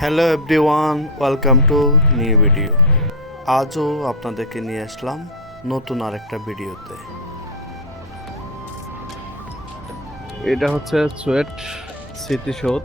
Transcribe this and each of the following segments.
Hello everyone welcome to new video আজও আপনাদেরকে নিয়ে আসলাম নতুন আরেকটা ভিডিওতে। এটা হচ্ছে সুয়েট স্মৃতিসৌধ।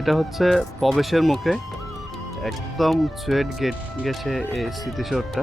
এটা হচ্ছে প্রবেশের মুখে একদম সুয়েট গেট গেছে এই স্মৃতিসৌধটা।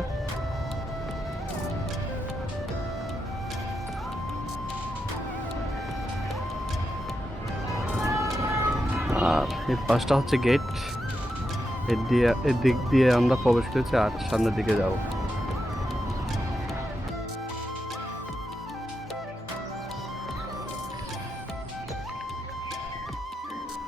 আর এই পাশটা হচ্ছে গেটের দিয়ে, এর দিক দিয়ে আমরা প্রবেশ করেছি, আর সামনের দিকে যাব।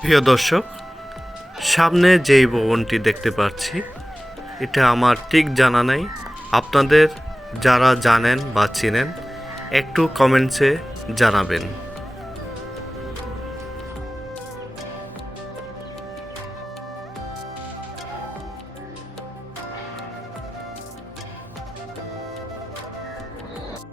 প্রিয় দর্শক, সামনে যেই ভবনটি দেখতে পাচ্ছি, এটা আমার ঠিক জানা নেই। আপনাদের যারা জানেন বা চিনেন, একটু কমেন্টসে জানাবেন।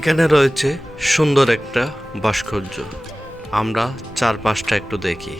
এখানে রয়েছে সুন্দর একটা ভাস্কর্য। আমরা চারপাশটা একটু দেখি।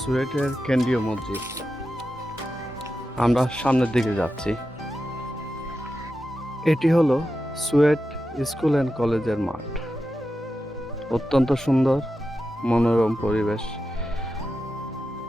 সুয়েটের কেন্দ্রীয় মসজিদ। আমরা সামনের দিকে যাচ্ছি। এটি হলো সুয়েট স্কুল অ্যান্ড কলেজের মাঠ। অত্যন্ত সুন্দর, মনোরম পরিবেশ।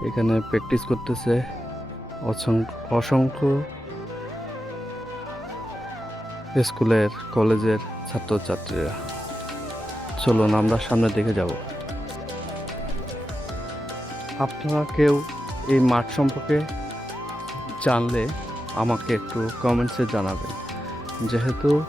এখানে প্র্যাকটিস করতেছে অসংখ্য স্কুলের, কলেজের ছাত্রছাত্রীরা। চলুন আমরা সামনের দিকে যাব। আপনারা কেউ এই মাঠ সম্পর্কে জানলে আমাকে একটু কমেন্টসে জানাবেন। যেহেতু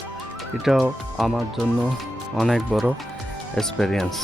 এটাও আমার জন্য অনেক বড়। এক্সপেরিয়েন্স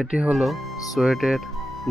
এটি হলো সুয়েটের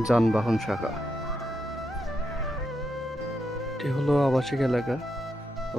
যানবাহন শাখা। এটি হলো আবাসিক এলাকা,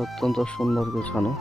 অত্যন্ত সুন্দর গোছানো।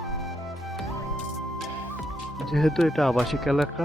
যেহেতু এটা আবাসিক এলাকা,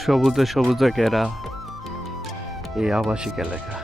সবুজে সবুজে ঘেরা। এই আবাসিক এলাকা।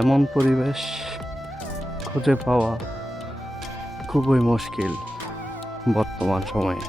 এমন পরিবেশ খুঁজে পাওয়া খুবই মুশকিল বর্তমান সময়ে।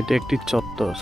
এটা একটি চত্বর,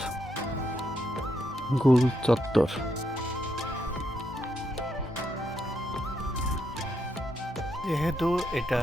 গোল চত্বর। যেহেতু এটা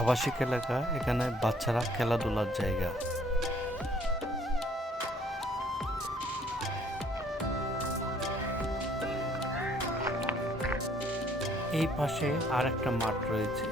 আবাসিক এলাকা, এখানে বাচ্চারা খেলাধুলার জায়গা। এই পাশে আর একটা মাঠ রয়েছে।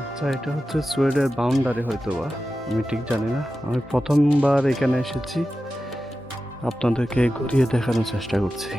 আচ্ছা এটা হচ্ছে সুয়েডের বাউন্ডারি হয়তো বা আমি ঠিক জানি না। আমি প্রথমবার এখানে এসেছি। আপনাদেরকে ঘুরিয়ে দেখানোর চেষ্টা করছি।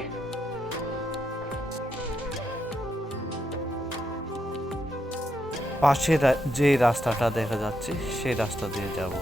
পাশে যে রাস্তাটা দেখা যাচ্ছে সেই রাস্তা দিয়ে যাব।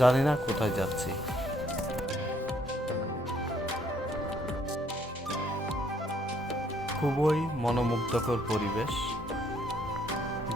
জানি না কোথায় যাচ্ছি। খুবই মনোমুগ্ধকর পরিবেশ,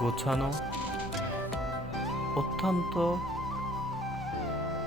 গোছানো, অত্যন্ত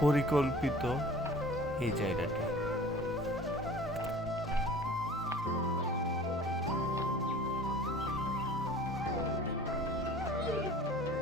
পরিকল্পিত এই জায়গাটি।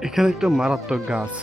এখানে একটা মারাত্মক গাছ,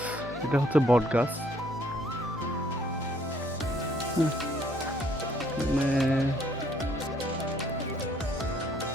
এটা হচ্ছে বট গাছ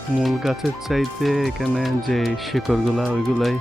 মূল গাছের চাইতে এখানে যে শিকড়গুলা, ওইগুলাই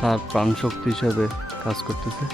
তার প্রাণ শক্তি হিসাবে কাজ করতেছে।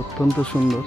অত্যন্ত সুন্দর।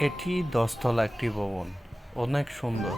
এটি দশতলা একটি ভবন। অনেক সুন্দর।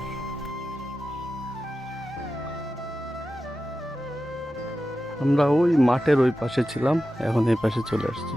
আমরা ওই মাঠের ওই পাশে ছিলাম, এখন এই পাশে চলে আসছি।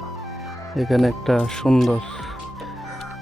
এখানে একটা সুন্দর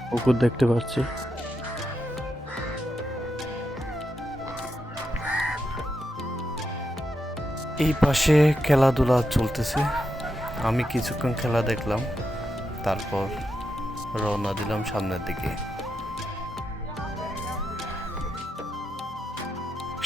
পুকুর দেখতে পাচ্ছি। এই পাশে খেলাধুলা চলতেছে। আমি কিছুক্ষণ খেলা দেখলাম, তারপর রওনা দিলাম সামনের দিকে।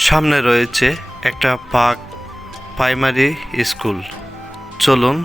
সামনে রয়েছে একটা পার্ক। প্রাইমারি স্কুল চলুন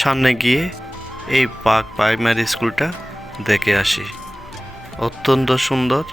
সামনে গিয়ে এই পাক প্রাইমারি স্কুলটা দেখে আসি। অত্যন্ত সুন্দর,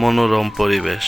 মনোরম পরিবেশ।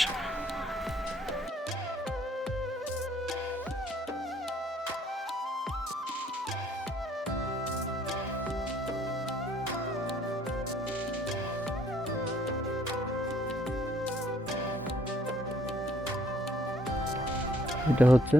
এটা হচ্ছে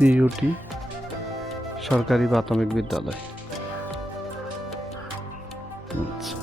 সিইউটি, সরকারি প্রাথমিক বিদ্যালয়। আচ্ছা।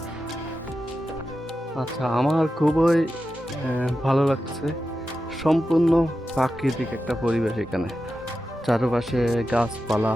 আচ্ছা আমার খুবই ভালো লাগছে। সম্পূর্ণ প্রাকৃতিক একটা পরিবেশ এখানে। চারপাশে গাছপালা।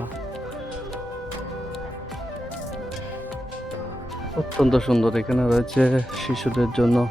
অত্যন্ত সুন্দর। এখানে রয়েছে শিশুদের জন্য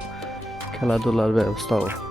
খেলাধুলার ব্যবস্থাও।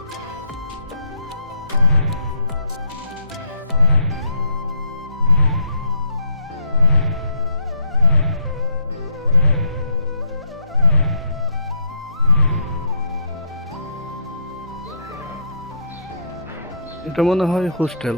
এটা মনে হয় হোস্টেল।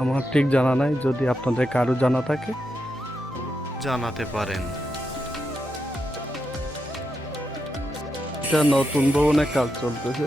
আমার ঠিক জানা নাই যদি আপনাদের কারও জানা থাকে। জানাতে পারেন। এটা নতুন ভবনে কাজ চলতেছে।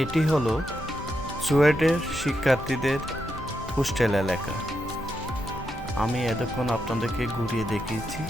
এটি হলো চুয়েটের শিক্ষার্থীদের হোস্টেল এলাকা। আমি এতক্ষণ আপনাদেরকে ঘুরিয়ে দেখিয়েছি।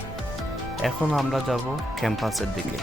এখন আমরা যাব ক্যাম্পাসের দিকে।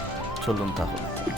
চলুন তাহলে।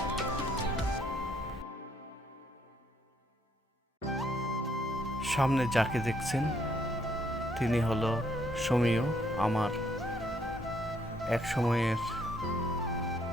সামনে যাকে দেখছেন, তিনি হলো সমীয় আমার এক সময়ের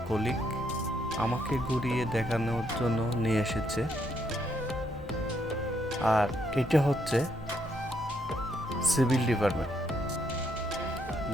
কলিক, আমাকে ঘুরিয়ে দেখানোর জন্য নিয়ে এসেছে। আর এটা হচ্ছে সিভিল ডিপার্টমেন্ট।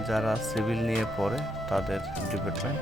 যারা সিভিল নিয়ে পড়ে, তাদের ডিপার্টমেন্ট,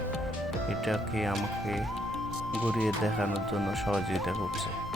এটাকে আমাকে ঘুরিয়ে দেখানোর জন্য সহযোগিতা করছে।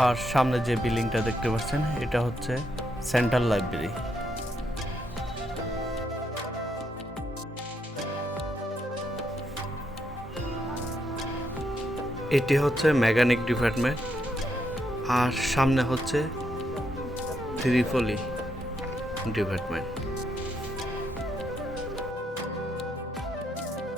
আর সামনে যে বিল্ডিংটা দেখতে পাচ্ছেন, এটা হচ্ছে সেন্ট্রাল লাইব্রেরি। এটি হচ্ছে মেকানিক ডিপার্টমেন্ট, আর সামনে হচ্ছে ত্রিপলি ডিপার্টমেন্ট।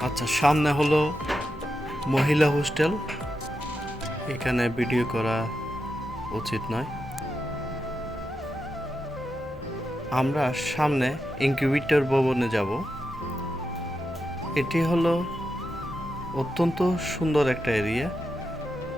আচ্ছা সামনে হলো মহিলা হোস্টেল। এখানে ভিডিও করা উচিত নয়। আমরা সামনে ইনকিউবেটর ভবনে যাব। এটি হলো অত্যন্ত সুন্দর একটা এরিয়া,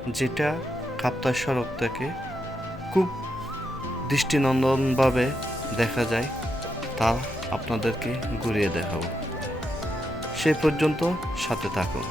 যেটা কাপ্তাই সড়ক থেকে খুব দৃষ্টিনন্দনভাবে দেখা যায়। তা আপনাদেরকে ঘুরিয়ে দেখাবো। সেই পর্যন্ত সাথে থাকুন।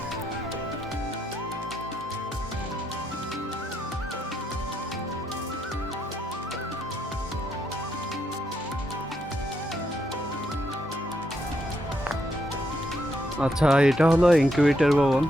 আচ্ছা এটা হলো ইনকিউবেটর ভবন।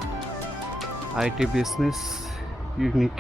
আইটি বিজনেস ইউনিক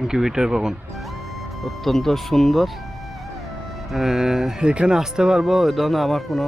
ইনকিউবেটর ভবন। অত্যন্ত সুন্দর। এখানে আসতে পারব ওই ধরনের আমার কোনো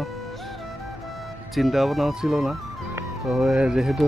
চিন্তা ভাবনাও ছিল না। তো যেহেতু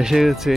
এসে গেছি,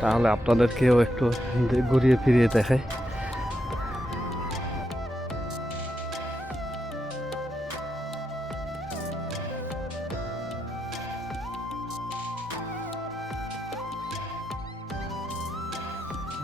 তাহলে আপনাদেরকেও একটু ঘুরিয়ে ফিরিয়ে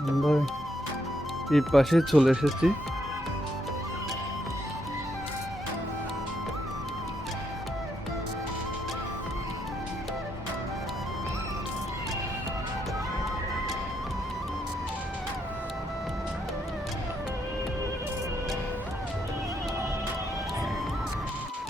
আমরা এই পাশে চলে এসেছি।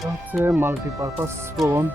হচ্ছে মাল্টিপারপাস ভবন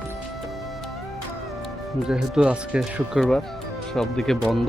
যেহেতু আজকে শুক্রবার, সব দিকে বন্ধ।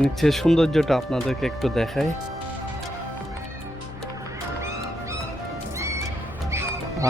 নিচে সৌন্দর্যটা আপনাদেরকে একটু দেখাই।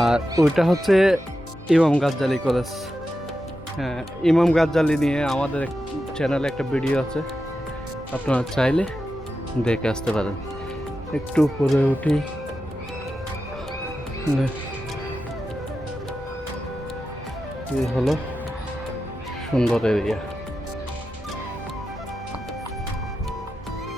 আর ওইটা হচ্ছে ইমাম গাজ্জালি কলেজ। হ্যাঁ ইমাম গাজ্জালি নিয়ে আমাদের চ্যানেলে একটা ভিডিও আছে। আপনারা চাইলে দেখে আসতে পারেন। একটু উপরে উঠি। এই হলো সুন্দর এরিয়া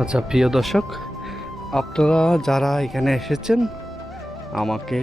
আচ্ছা প্রিয় দর্শক আপনারা যারা এখানে এসেছেন আমাকে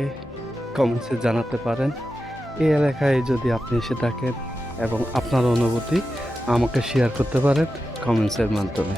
কমেন্টসে জানাতে পারেন। এই এলাকায় যদি আপনি এসে থাকেন এবং আপনার অনুভূতি আমাকে শেয়ার করতে পারেন কমেন্টসের মাধ্যমে।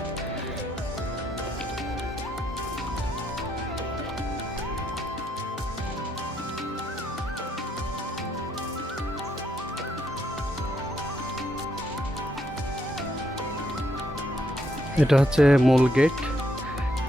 এটা হচ্ছে মূল গেট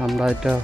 আমরা এটা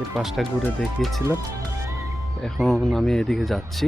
এই পাশটা ঘুরে দেখিয়েছিলাম। এখন আমি এদিকে যাচ্ছি।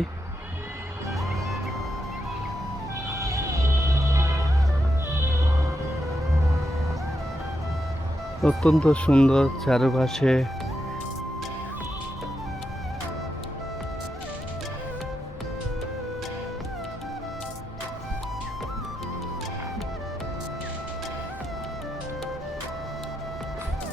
অত্যন্ত সুন্দর চারপাশে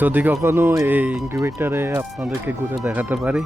যদি কখনো এই ইনকিউবেটারে আপনাদেরকে ঘুরে দেখাতে পারি,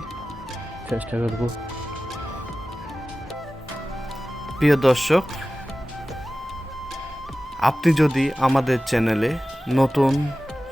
চেষ্টা করব। প্রিয় দর্শক, আপনি যদি আমাদের চ্যানেলে নতুন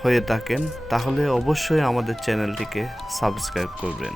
হয়ে থাকেন, তাহলে অবশ্যই আমাদের চ্যানেলটিকে সাবস্ক্রাইব করবেন।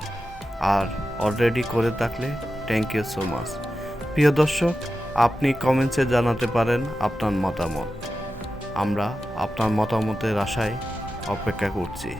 আর অলরেডি করে থাকলে থ্যাংক ইউ সো মাচ প্রিয় দর্শক, আপনি কমেন্টসে জানাতে পারেন আপনার মতামত। আমরা আপনার মতামতের আশায় অপেক্ষা করছি।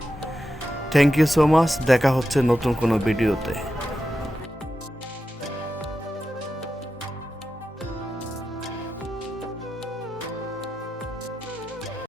থ্যাংক ইউ সো মাচ দেখা হচ্ছে নতুন কোনো ভিডিওতে।